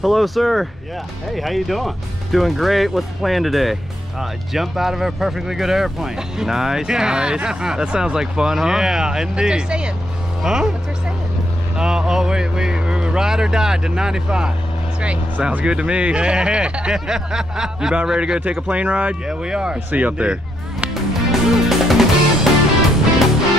Hello, sir. Yeah. Hey, how you doing? Doing great. What's the plan today? Uh, jump out of a perfectly good airplane. Nice, nice. That sounds like fun, huh? Yeah, indeed. What's her indeed. saying? Huh? What's her saying? Uh, oh, we, we, we ride or die to 95. That's right. Sounds good to me. Yeah. You about ready to go take a plane ride? yeah, we are. Let's see you up there.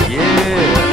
Yeah.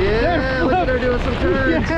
Yeah, look at her doing some turns.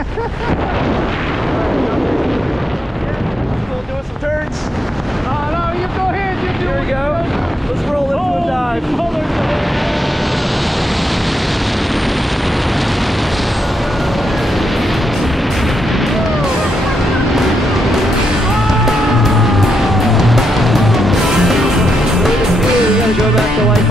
Still doing some turns. Oh, no, you go ahead. You do Here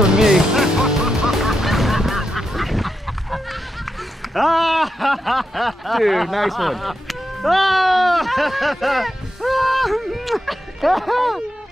Free me. Dude, nice one.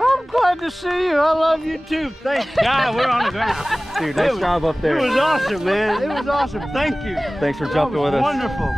I'm glad to see you. I love you too. Thank God we're on the ground. Dude, nice was- job up there. It was awesome, man. It was awesome. Thank you. Thanks for That jumping with us. Wonderful.